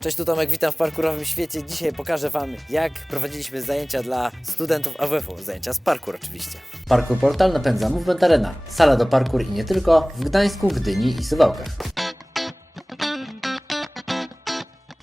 Cześć, tu Tomek, witam w parkurowym świecie. Dzisiaj pokażę Wam, jak prowadziliśmy zajęcia dla studentów AWF-u. Zajęcia z parkour oczywiście. Parkour Portal napędza Movement Arena. Sala do parkour i nie tylko w Gdańsku, Gdyni i Suwałkach.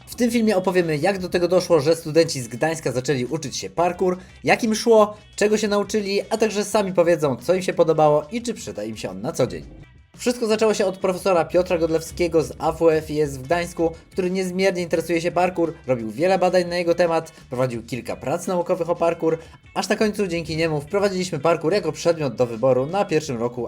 W tym filmie opowiemy, jak do tego doszło, że studenci z Gdańska zaczęli uczyć się parkour, jak im szło, czego się nauczyli, a także sami powiedzą, co im się podobało i czy przyda im się on na co dzień. Wszystko zaczęło się od profesora Piotra Godlewskiego z AWF-IS w Gdańsku, który niezmiernie interesuje się parkour, robił wiele badań na jego temat, prowadził kilka prac naukowych o parkour, aż na końcu dzięki niemu wprowadziliśmy parkour jako przedmiot do wyboru na pierwszym roku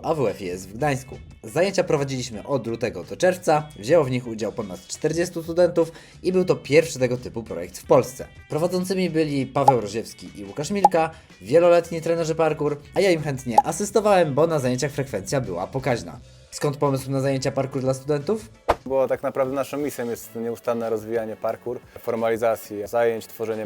AWF-IS w Gdańsku. Zajęcia prowadziliśmy od lutego do czerwca, wzięło w nich udział ponad 40 studentów i był to pierwszy tego typu projekt w Polsce. Prowadzącymi byli Paweł Roziewski i Łukasz Milka, wieloletni trenerzy parkour, a ja im chętnie asystowałem, bo na zajęciach frekwencja była pokaźna. Skąd pomysł na zajęcia parkour dla studentów? Bo tak naprawdę naszą misją jest nieustanne rozwijanie parkour, formalizacji zajęć, tworzenie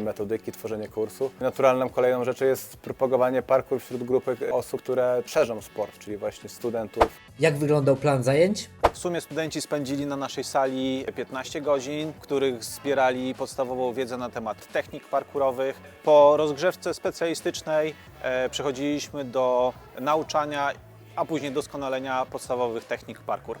metodyki, tworzenie kursu. Naturalną kolejną rzeczą jest propagowanie parkour wśród grupy osób, które szerzą sport, czyli właśnie studentów. Jak wyglądał plan zajęć? W sumie studenci spędzili na naszej sali 15 godzin, w których zbierali podstawową wiedzę na temat technik parkurowych. Po rozgrzewce specjalistycznej e, przechodziliśmy do nauczania, a później doskonalenia podstawowych technik parkour.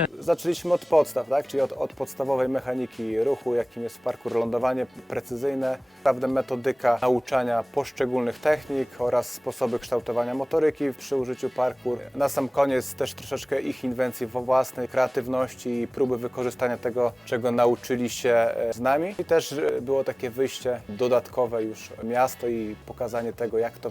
Zaczęliśmy od podstaw, tak? czyli od, od podstawowej mechaniki ruchu, jakim jest parkour lądowanie precyzyjne, naprawdę metodyka nauczania poszczególnych technik oraz sposoby kształtowania motoryki przy użyciu parkour. Na sam koniec też troszeczkę ich inwencji własnej, kreatywności i próby wykorzystania tego, czego nauczyli się e, z nami. I też e, było takie wyjście dodatkowe już miasto i pokazanie tego, jak to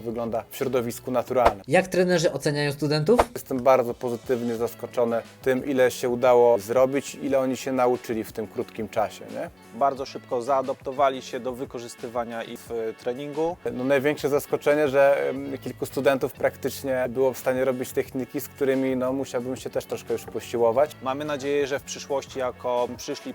wygląda w środowisku naturalnym. Jak trenerzy oceniają studentów? Jestem bardzo pozytywnie zaskoczony tym, ile się udało zrobić, ile oni się nauczyli w tym krótkim czasie. Nie? Bardzo szybko zaadoptowali się do wykorzystywania ich w treningu. No, największe zaskoczenie, że kilku studentów praktycznie było w stanie robić techniki, z którymi no, musiałbym się też troszkę już posiłować. Mamy nadzieję, że w przyszłości jako przyszli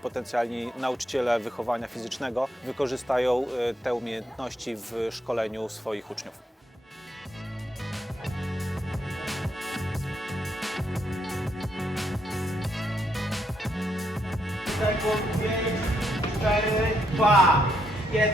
potencjalni nauczyciele wychowania fizycznego wykorzystają e, te umiejętności w szkoleniu swoich uczniów. Sekund, 5, 4, 2, 1.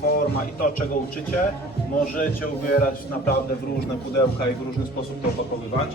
Forma i to, czego uczycie, możecie ubierać naprawdę w różne pudełka i w różny sposób to opakowywać.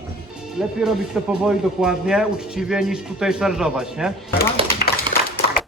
Lepiej robić to powoli, dokładnie, uczciwie, niż tutaj szarżować, nie?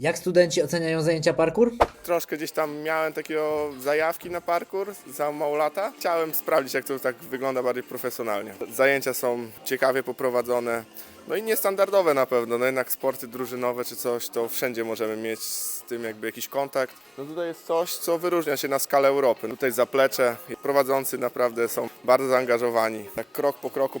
Jak studenci oceniają zajęcia parkour? troszkę gdzieś tam miałem takiego zajawki na parkour za mało lata. Chciałem sprawdzić, jak to tak wygląda bardziej profesjonalnie. Zajęcia są ciekawie poprowadzone, no i niestandardowe na pewno. No jednak sporty drużynowe czy coś, to wszędzie możemy mieć z tym jakby jakiś kontakt. No tutaj jest coś, co wyróżnia się na skalę Europy. Tutaj zaplecze prowadzący naprawdę są bardzo zaangażowani. Tak krok po kroku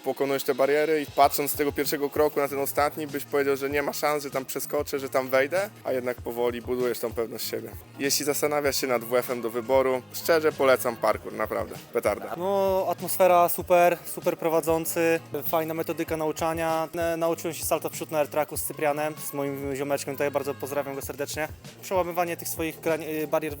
pokonujesz te bariery i patrząc z tego pierwszego kroku na ten ostatni, byś powiedział, że nie ma szans, że tam przeskoczę, że tam wejdę, a jednak powoli budujesz tą pewność siebie. Jeśli zastanawiasz się nad WF-em do wyboru, szczerze polecam parkour, naprawdę. Petarda. No, atmosfera super, super prowadzący, fajna metodyka nauczania. E, Nauczyłem się salto w przód na airtracku z Cyprianem, z moim ziomeczkiem tutaj, bardzo pozdrawiam go serdecznie. Przełamywanie tych swoich grani- e, barier w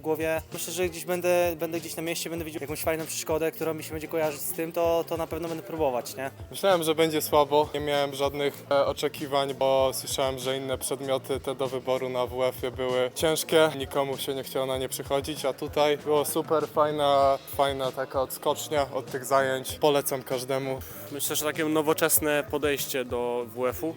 głowie. Myślę, że gdzieś będę, będę gdzieś na mieście, będę widział jakąś fajną przeszkodę, która mi się będzie kojarzyć z tym, to, to na pewno będę próbować, nie? Myślałem, że będzie słabo. Nie miałem żadnych e, oczekiwań, bo słyszałem, że inne przedmioty te do wyboru na WF-ie były ciężkie. Nikomu się nie chciało na nie przychodzić, a tutaj było super, fajna, fajna taka odskocznia od tych zajęć. Polecam każdemu. Myślę, że takie nowoczesne podejście do WF-u,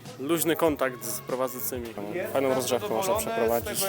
luźny kontakt z prowadzącymi, fajną rozgrzewkę można przeprowadzić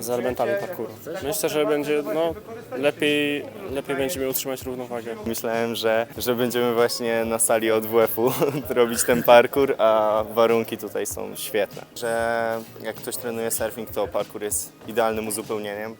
z elementami parkouru. Myślę, że będzie, no, lepiej, lepiej będziemy utrzymać równowagę. Myślałem, że, że będziemy właśnie na sali od WF-u robić ten parkour, a warunki tutaj są świetne. Że jak ktoś trenuje surfing, to parkour jest idealnym uzupełnieniem.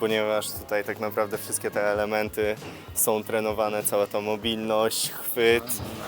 ponieważ tutaj tak naprawdę wszystkie te elementy są trenowane, cała ta mobilność, chwyt.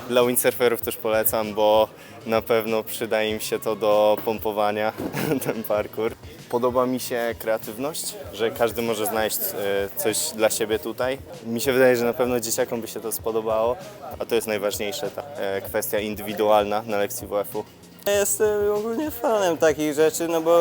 Dla windsurferów też polecam, bo na pewno przyda im się to do pompowania, ten parkour. Podoba mi się kreatywność, że każdy może znaleźć e, coś dla siebie tutaj. Mi się wydaje, że na pewno dzieciakom by się to spodobało, a to jest najważniejsze, ta e, kwestia indywidualna na lekcji WF-u. Jestem ogólnie fanem takich rzeczy, no bo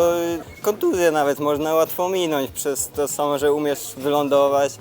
kontuzję nawet można łatwo minąć przez to samo, że umiesz wylądować.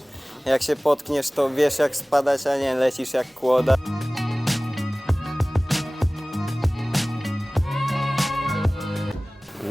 Jak się potkniesz, to wiesz jak spadać, a nie lecisz jak kłoda.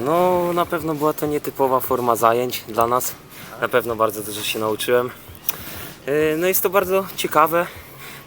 No, na pewno była to nietypowa forma zajęć dla nas. Na pewno bardzo dużo się nauczyłem. Yy, No jest to bardzo ciekawe.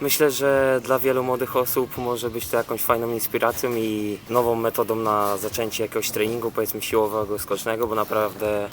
Myślę, że dla wielu młodych osób może być to jakąś fajną inspiracją i nową metodą na zaczęcie jakiegoś treningu, powiedzmy siłowego, skocznego, bo naprawdę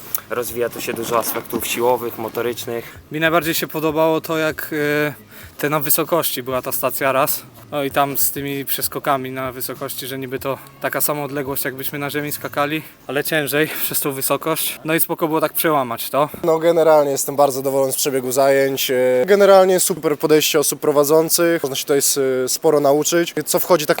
rozwija tu się dużo aspektów siłowych, motorycznych. Mi najbardziej się podobało to, jak e, te na wysokości była ta stacja raz. No i tam z tymi przeskokami na wysokości, że niby to taka sama odległość, jakbyśmy na ziemi skakali, ale ciężej przez tą wysokość. No i spoko było tak przełamać to. No generalnie jestem bardzo zadowolony z przebiegu zajęć. Generalnie super podejście osób prowadzących. Można się tutaj sporo nauczyć, co wchodzi tak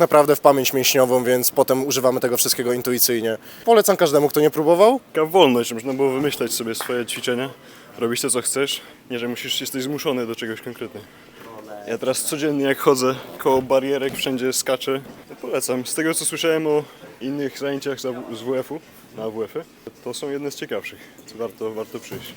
naprawdę w pamięć mięśniową, więc potem używamy tego wszystkiego intuicyjnie. Polecam każdemu, kto nie próbował. Taka wolność, można było wymyślać sobie swoje ćwiczenia, robić to co chcesz, nie że musisz, jesteś zmuszony do czegoś konkretnie. Ja teraz codziennie jak chodzę koło barierek, wszędzie skaczę, to polecam. Z tego co słyszałem o innych zajęciach za- z WF-u, na WF-y, to są jedne z ciekawszych, warto, warto przyjść.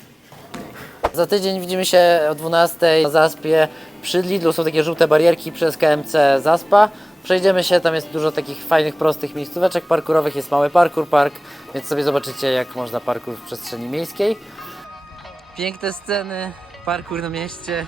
Za tydzień widzimy się o 12 na Zaspie. Przy Lidlu są takie żółte barierki przez KMC Zaspa. Przejdziemy się, tam jest dużo takich fajnych, prostych miejscóweczek parkurowych, jest mały parkour park, więc sobie zobaczycie jak można parkour w przestrzeni miejskiej. Piękne sceny, parkour na mieście.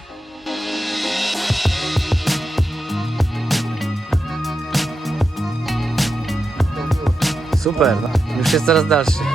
Super, no. już jest coraz dalszy.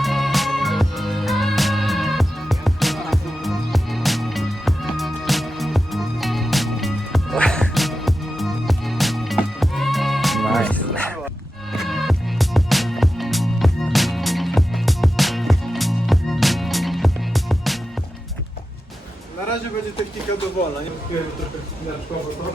Będzie technika dowolna, nie wiem trochę spinarczkowo to.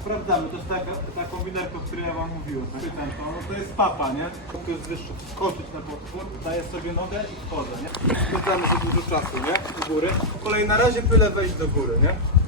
Sprawdzamy, to jest taka, ta kombinerka, o której ja wam mówiłem. Pytam to, no to jest papa, nie? To jest wyższe, skoczyć na potwór, daję sobie nogę i wchodzę, nie? Spędzamy za dużo czasu, nie? Do góry. Po kolei na razie byle wejść do góry, nie?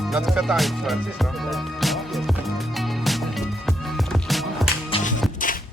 No, nad kwiatami przecież, no.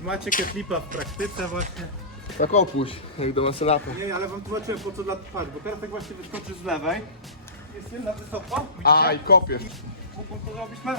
Macie ketlipa w praktyce właśnie. Tak opuść, jak do maselapy. Nie, ale wam tłumaczyłem po co dla patrz, bo teraz tak właśnie wyskoczysz z lewej. Jest na wysoko? A, i kopiesz. Mógłbym to zrobić na.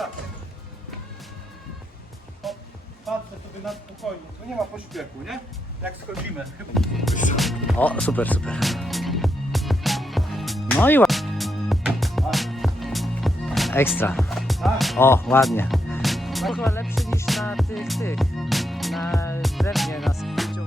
O, Patrzę sobie na spokojnie, tu nie ma pośpiechu, nie? Jak schodzimy. O, super, super. No i ładnie. Ekstra. O, ładnie. To chyba lepszy niż na tych, tych, na drewnie, na spięciu.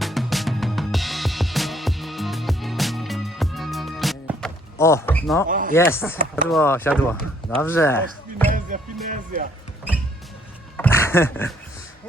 O, no, jest. Siadło, siadło. Dobrze. Finezja, finezja.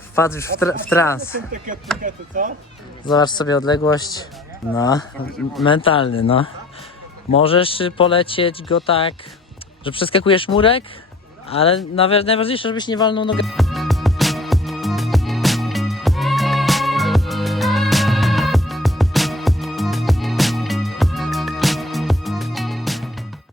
Wpadł już w, tra- w trans. Są takie etykiety, co? Zobacz sobie odległość. No, mentalny, no. Możesz polecieć go tak, że przeskakujesz murek, ale nawa- najważniejsze, żebyś nie walnął nogę.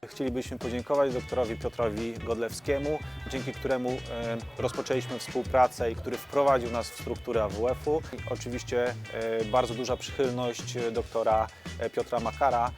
Chcielibyśmy podziękować doktorowi Piotrowi Godlewskiemu, dzięki któremu e, rozpoczęliśmy współpracę i który wprowadził nas w strukturę AWF-u. Oczywiście e, bardzo duża przychylność doktora e, Piotra Makara,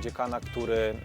dziekana, który mm,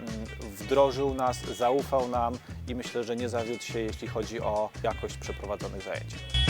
wdrożył nas, zaufał nam i myślę, że nie zawiódł się, jeśli chodzi o jakość przeprowadzonych zajęć.